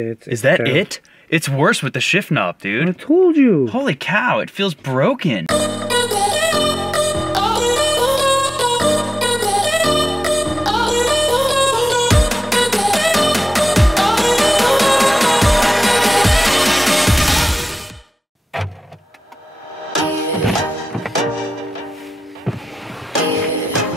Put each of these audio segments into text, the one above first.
It's, Is that it? It's worse with the shift knob, dude. I told you. Holy cow, it feels broken.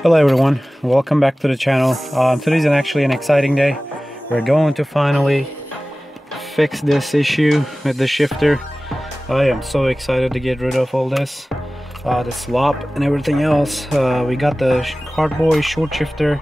Hello everyone, welcome back to the channel. Um, today's an actually an exciting day. We're going to finally fix this issue with the shifter. I am so excited to get rid of all this, uh, the slop and everything else. Uh, we got the Kartboy short shifter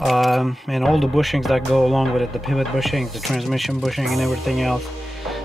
um, and all the bushings that go along with it, the pivot bushings, the transmission bushing and everything else.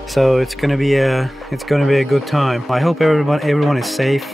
So it's gonna be a it's gonna be a good time. I hope everyone everyone is safe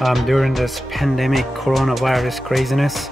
um, during this pandemic coronavirus craziness.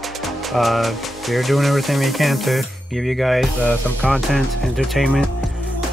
Uh, we're doing everything we can to give you guys uh, some content, entertainment,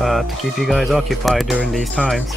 uh, to keep you guys occupied during these times.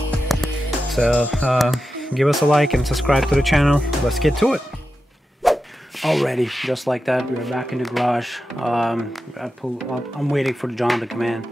So uh, give us a like and subscribe to the channel. Let's get to it. Already, just like that, we're back in the garage. Um, I I'm waiting for John to come in.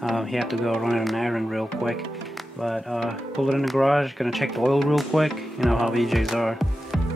Uh, he had to go run an errand real quick. But uh, pull it in the garage, gonna check the oil real quick. You know how EJs are.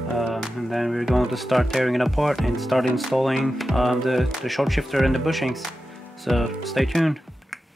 Um, and then we're going to start tearing it apart and start installing um, the, the short shifter and the bushings. So stay tuned.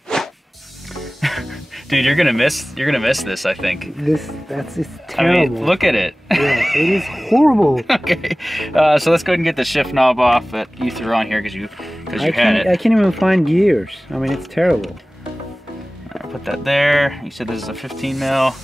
Dude, you're gonna miss you're gonna miss this, I think. This that's it's I mean, look at it. yeah, it is horrible. okay. Uh, so let's go ahead and get the shift knob off that you threw on here because you because you I had can't, it. I can't even find gears. I mean, it's terrible. Alright, put that there. You said this is a 15 mil.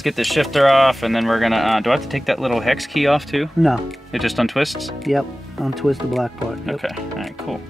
Let's get the shifter off, and then we're gonna. Uh, do I have to take that little hex key off too? No. It just untwists. Yep. Untwist the black part. Yep. Okay. All right. Cool.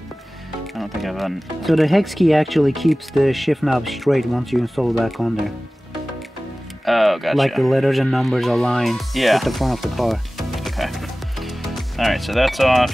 I don't think I've un. So the hex key actually keeps the shift knob straight once you install it back on there. Oh, gotcha. Like the letters and numbers align Yeah. with the front of the car. Okay. All right. So that's off.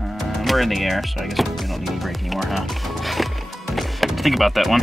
Uh, we're in the air, so I guess we don't need any brake anymore, huh? Think about that one.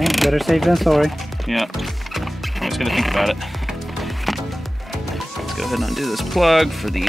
Well, better safe than sorry. Yeah. I'm just gonna think about it. Let's go ahead and undo this plug for the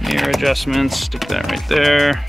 mirror adjustments. Stick that right there.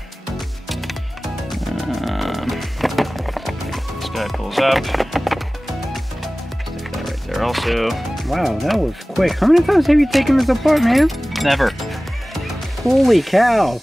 Um, this guy pulls up. Stick that right there also. Wow, that was quick. How many times have you taken this apart, man? Never. Holy cow.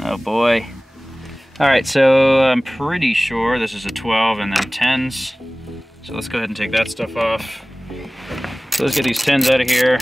Oh boy. All right, so I'm pretty sure this is a 12 and then 10s. So let's go ahead and take that stuff off. So let's get these 10s out of here.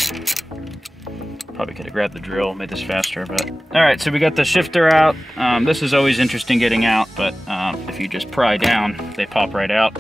Probably could have grabbed the drill, made this faster, but. All right, so we got the shifter out. Um, this is always interesting getting out, but um, if you just pry down, they pop right out.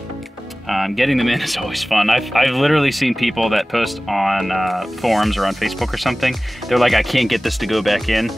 Um, getting them in is always fun. I've, I've literally seen people that post on uh, forums or on Facebook or something. They're like, I can't get this to go back in.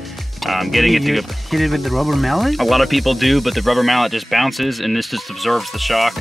Um, getting it to go. hit it with the rubber mallet? A lot of people do, but the rubber mallet just bounces and this just absorbs the shock.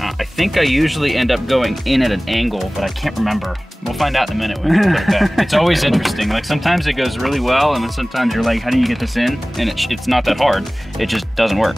Uh, I think I usually end up going in at an angle, but I can't remember. We'll find out in a minute when we it back. It's always interesting. Like sometimes it goes really well, and then sometimes you're like, how do you get this in? And it, it's not that hard. It just doesn't work.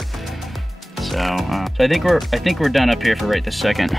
So, uh, so I think we're I think we're done up here for right this second.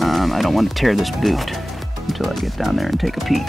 Um, I don't want to tear this boot until I get down there and take a peek.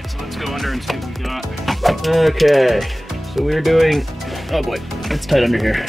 Right, so let's go under and see what we got. Okay, so we're doing, oh boy, it's tight under here.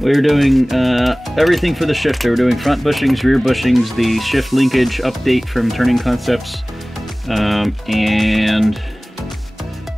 We're doing uh, everything for the shifter. We're doing front bushings, rear bushings, the shift linkage update from Turn in Concepts, um, and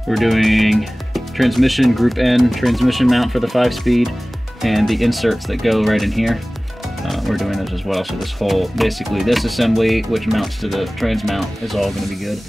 we're doing transmission group N, transmission mount for the five speed, and the inserts that go right in here. Uh, we're doing those as well. So this whole, basically this assembly, which mounts to the trans mount, is all going to be good.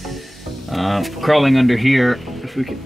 Uh, crawling under here, if we can.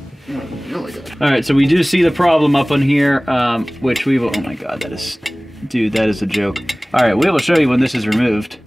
All right, so we do see the problem up on here, um, which we will. Oh my God, that is, dude, that is a joke. All right, we will show you when this is removed.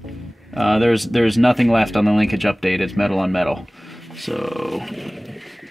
Uh, there's there's nothing left on the linkage update. It's metal on metal. So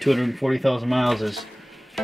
240,000 miles is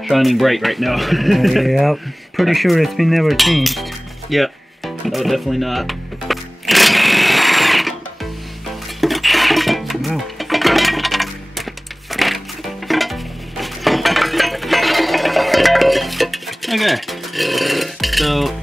shining bright right now. yep. Pretty sure it's been never changed. Yep. No, definitely not.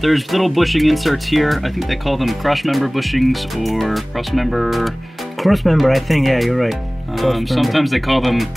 There's little bushing inserts here. I think they call them cross member bushings or cross member. Cross member, I think, yeah, you're right. Um, sometimes they call them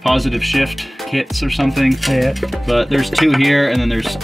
positive shift kits or something. Yeah. But there's two here, and then there's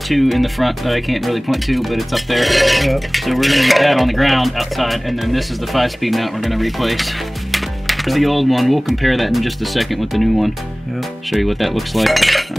two in the front that I can't really point to, but it's up there. Yep. So we're gonna get that on the ground outside, and then this is the five-speed mount we're gonna replace. There's the old one. We'll compare that in just a second with the new one. Yep. Show you what that looks like.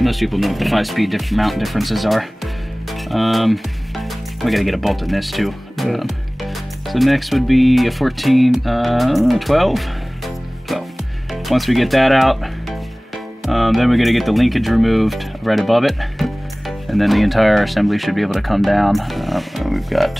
Most people know what the five-speed diff mount differences are. Um, we gotta get a bolt in this too. Yeah. Um, so next would be a 14, uh, 12? 12. Once we get that out, um, then we're gonna get the linkage removed right above it. And then the entire assembly should be able to come down. Uh, we've got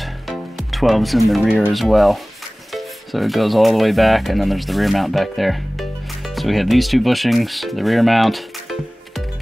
12s in the rear as well. So it goes all the way back and then there's the rear mount back there. So we have these two bushings, the rear mount,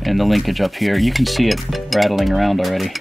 and the linkage up here. You can see it rattling around already.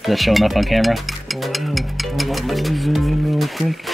Is that showing up on camera? Wow. Hold on, let me zoom in real quick.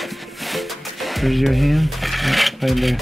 Where's your hand? Right there.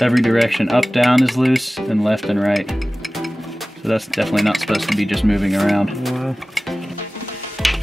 Every direction up, down is loose, and left and right. So that's definitely not supposed to be just moving around. Wow.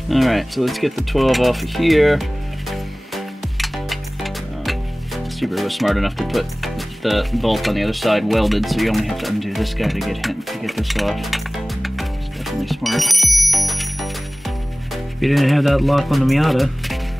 All right, so let's get the 12 off of here. Uh, Subaru was smart enough to put the bolt on the other side welded, so you only have to undo this guy to get him to get this off. It's definitely smart. You didn't have that lock on the Miata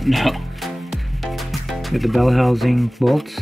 No. with the bell housing bolts.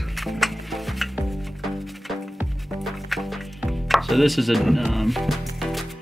So this is a, um,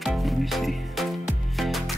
let me see.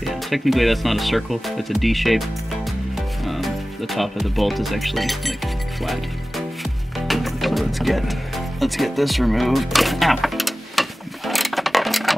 Yeah, technically that's not a circle, it's a D shape. Um, the top of the bolt is actually like flat. So let's get, let's get this removed. Ow!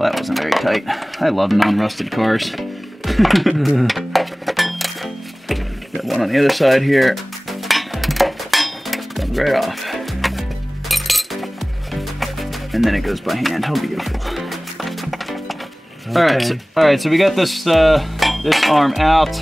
Well, that wasn't very tight. I love non-rusted cars. Got one on the other side here. Comes right off and then it goes by hand. How beautiful! All right, so, all right. So we got this uh, this arm out.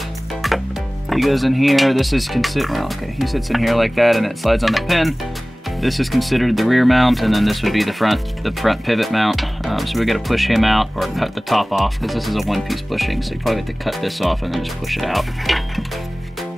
He goes in here. This is considered. Well, okay. He sits in here like that, and it slides on that pin. This is considered the rear mount, and then this would be the front the front pivot mount. Um, so we got to push him out or cut the top off because this is a one-piece bushing. So you probably have to cut this off and then just push it out.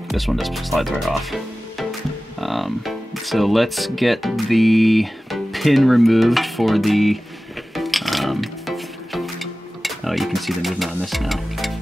This one just slides right off. Um, so let's get the pin removed for the, um, oh, you can see the movement on this now.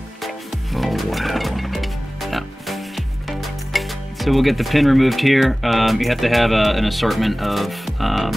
So we'll get the pin removed here. Um, you have to have a, an assortment of, um,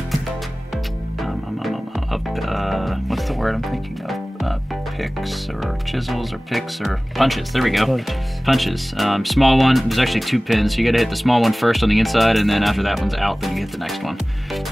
um, um, um, um, uh, what's the word I'm thinking of? Uh, picks or chisels or picks or punches. There we go. Punches. Punches. Um, small one, there's actually two pins. So you gotta hit the small one first on the inside and then after that one's out, then you hit the next one.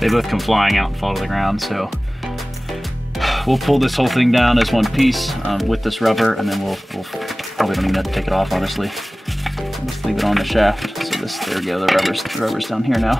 They both come flying out and fall to the ground. So we'll pull this whole thing down as one piece um, with this rubber and then we'll, we'll probably don't even have to take it off honestly. Just leave it on the shaft. So this, there we go, the rubber's, the rubber's down here now.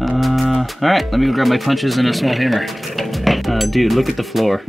Uh, all right, let me go grab my punches and a small hammer. Uh, dude, look at the floor.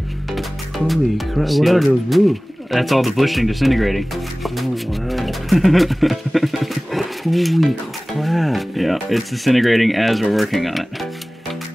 Holy crap! See What are those blue? That's all the bushing disintegrating. Oh wow. Holy crap! Yeah, it's disintegrating as we're working on it.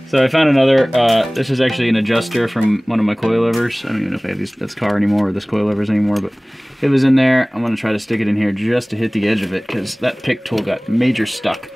So I found another, uh, this is actually an adjuster from one of my coilovers. I don't even know if I have these, this car anymore or this coilovers anymore, but it was in there. I'm gonna try to stick it in here just to hit the edge of it because that pick tool got major stuck.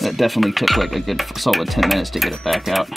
That definitely took like a good solid 10 minutes to get it back out.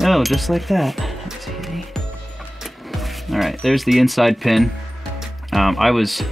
Oh, just like that. That's easy. All right, there's the inside pin. Um, I was,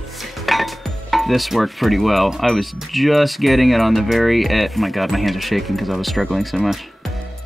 this worked pretty well. I was just getting it on the very. Oh my God, my hands are shaking because I was struggling so much.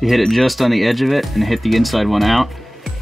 You hit it just on the edge of it and hit the inside one out.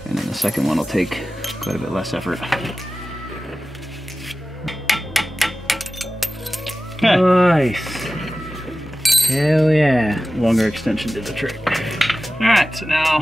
And then the second one will take quite a bit less effort. Nice. Hell yeah. longer extension did the trick. All right, so now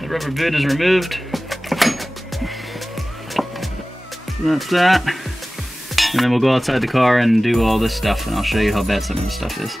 the rubber boot is removed. So that's that. And then we'll go outside the car and do all this stuff and I'll show you how bad some of the stuff is.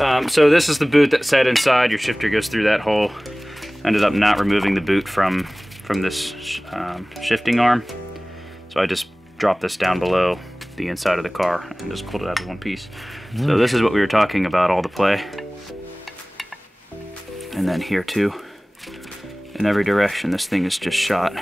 Um, so this is the boot that sat inside. Your shifter goes through that hole. Ended up not removing the boot from, from this um, shifting arm. So I just dropped this down below the inside of the car and just pulled it out as one piece. So this is what we were talking about, all the play. And then here too. In every direction, this thing is just shot.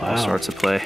All sorts of play.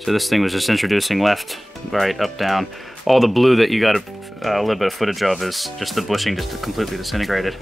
So this thing was just introducing left, right, up, down. All the blue that you got uh, a little bit of footage of is just the bushing just completely disintegrated.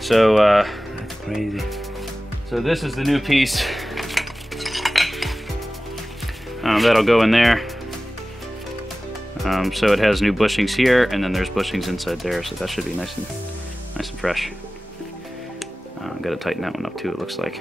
So, uh, That's crazy. so this is the new piece. Um, that'll go in there. Um, so it has new bushings here, and then there's bushings inside there, so that should be nice and nice and fresh. Uh, Got to tighten that one up too. It looks like.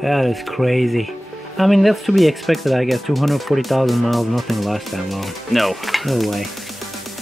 That is crazy. I mean, that's to be expected, I guess. 240,000 miles, nothing lasts that long. No. No way.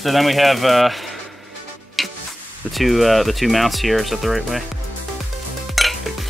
So then we have uh, the two uh, the two mounts here. Is that the right way?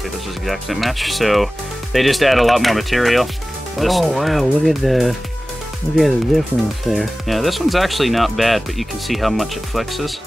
This is exact same match. So they just add a lot more material. This, Oh wow, look at the look at the difference there. Yeah, this one's actually not bad, but you can see how much it flexes.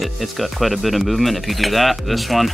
It, it's got quite a bit of movement if you do that. This one,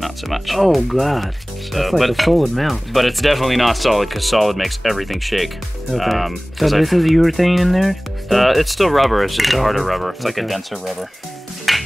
not so much. Oh god. So, That's like but a solid mount. but it's definitely not solid because solid makes everything shake. Okay. Um, so this I've- is urethane in there? Uh, it's still rubber. It's just a harder Rubber? rubber. It's like a denser rubber.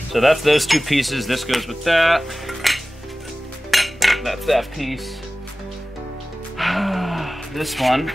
So that's those two pieces. This goes with that. That's that piece. this one.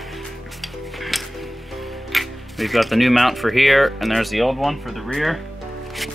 We've got the new mount for here, and there's the old one for the rear.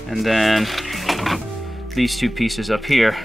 And then these two pieces up here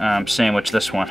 um, sandwich this one.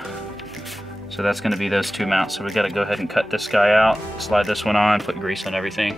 So that's going to be those two mounts. So we got to go ahead and cut this guy out, slide this one on, put grease on everything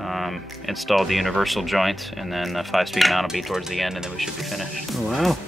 um, install the universal joint, and then the five-speed mount will be towards the end, and then we should be finished. Oh, wow.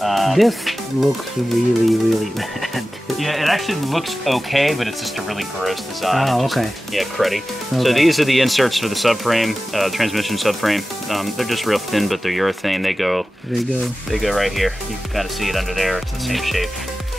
Um, This looks really, really bad. yeah, it actually looks okay, but it's just a really gross design. Oh, just- okay. Yeah, cruddy. So these are the inserts for the subframe, uh, transmission subframe. Um, they're just real thin, but they're urethane. They go, They go. they go right here. You can kind of see it under there. It's the same shape.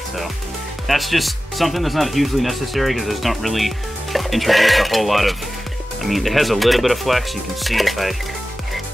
So that's just something that's not hugely necessary because those don't really introduce a whole lot of. I mean, it has a little bit of flex. You can see if I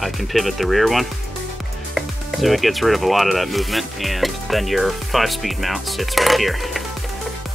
I can pivot the rear one. So it gets rid of a lot of that movement, and then your five-speed mount sits right here.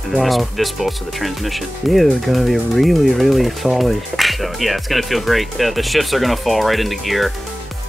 And then Wow. this, this bolts to the transmission. This is gonna be really, really solid. So yeah, it's gonna feel great. Uh, the shifts are gonna fall right into gear.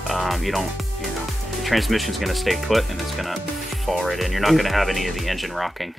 Um, you don't, you know, the transmission's gonna stay put and it's gonna fall right in. You're not gonna have any of the engine rocking.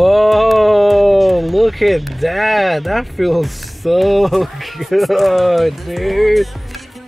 Oh, look at that. That feels so good, dude.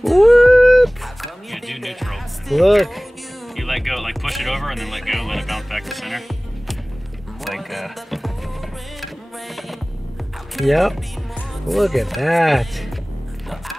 What? Yeah, do neutral. Look. You let go, like push it over and then let go, let it bounce back to center. Like, uh, Yep. Look at that.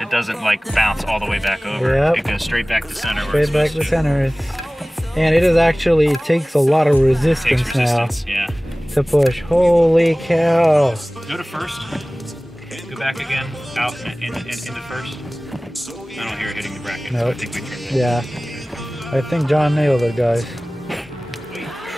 it doesn't like bounce all the way back over. Yep. It goes straight back to center. Straight back to supposed center. It's- And it is actually it takes a lot of Takes resistance now resistance, to push. Holy cow. Go to first. Go back again, out in, in, in, into first. I don't hear it hitting the bracket, so I think we trimmed it. Yeah. I think John nailed it, guys.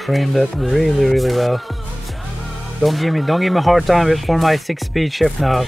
Trimmed it really, really well. Don't give me don't give me a hard time for my six speed shift knob.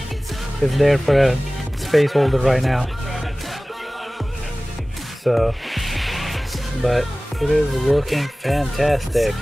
It's there for a space holder right now. So but it is looking fantastic.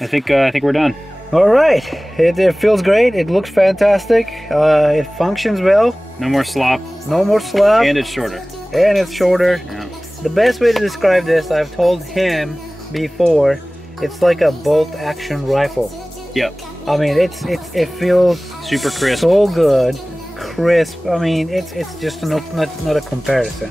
I think uh, I think we're done. All right, it, it feels great. It looks fantastic. Uh, it functions well. No more slop, No more slop. and it's shorter. and it's shorter. Yeah. The best way to describe this, I've told him before, it's like a bolt action rifle. Yep. I mean, it's it's it feels Super crisp. so good, crisp. I mean, it's it's just no, not not a comparison.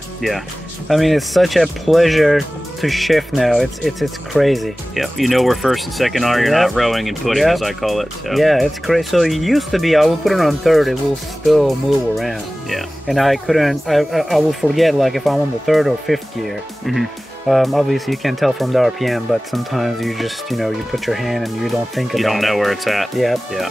Yeah. I mean, it's such a pleasure to shift now. It's it's it's crazy. Yeah. You know where first and second are. You're Yep. not rowing and putting, Yep. as I call it. So. Yeah, it's crazy. So it used to be I would put it on third, it will still move around, Yeah. and I couldn't. I I, I will forget like if I'm on the third or fifth gear. Mhm. Um, obviously, you can't tell from the RPM, but sometimes you just you know you put your hand and you don't think about You don't it. know where it's at. Yep. Yeah.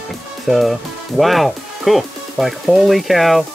So wow, Cool. like holy cow.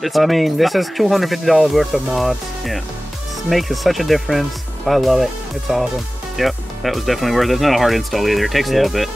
It's, I mean, this is two hundred fifty dollars worth of mods. yeah. This makes it such a difference. I love it. It's awesome. Yep. That was definitely worth it. It's not a hard install either. It takes a little bit.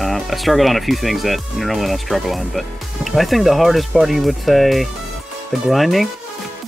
Uh, I struggled on a few things that normally don't struggle on, but I think the hardest part you would say the grinding.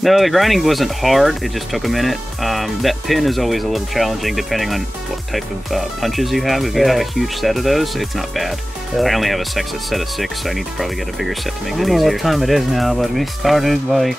No, the grinding wasn't hard. It just took a minute. Um, that pin is always a little challenging depending on what type of uh, punches you have. If you Yeah. have a huge set of those, it's not bad. Yeah. I only have a sex- set of six, so I need to probably get a bigger set to make I it don't know what time it is now, but we started like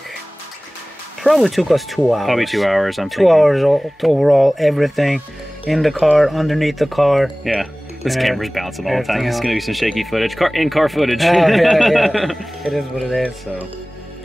probably took us two hours. Probably two hours. I'm Two thinking. hours all, overall, everything in the car, underneath the car. Yeah. This And camera's bouncing all the time. It's gonna be some shaky footage. Car in car footage. Oh, yeah, yeah. It is what it is. so,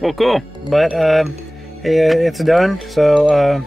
well, cool. But um, it's done. So um,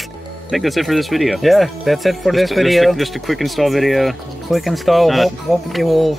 I think that's it for this video. yeah, that's it for Just this a- video. Just a, just a quick install video. Quick install. Uh, hope, hope it will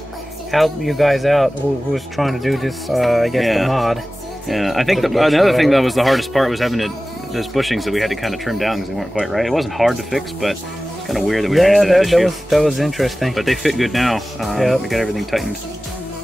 help you guys out who, who's trying to do this. Uh, I guess Yeah. the mod. Yeah, I think The the, another thing that was the hardest part was having to those bushings that we had to kind of trim down because they weren't quite right. It wasn't hard to fix, but it's kind of weird that we Yeah, ran into that, that, that issue. was that was interesting. But they fit good now. Um, Yep. We got everything tightened.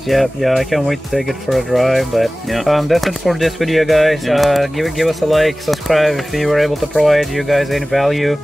Yeah, yeah, I can't wait to take it for a drive. But Yeah. um, that's it for this video, guys. Yeah. Uh, give it, give us a like, subscribe if we were able to provide you guys any value.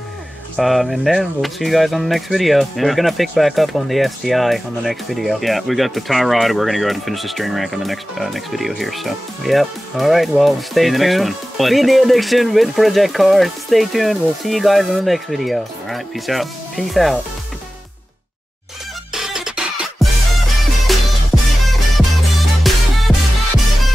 Um, and then we'll see you guys on the next video. Yeah. We're gonna pick back up on the STI on the next video. Yeah, we got the tie rod. We're gonna go ahead and finish the steering rack on the next uh, next video here. So Yep. All right. Well, stay in the tuned. next one. Be the addiction with Project Cars. Stay tuned. We'll see you guys on the next video. All right, peace out. Peace out.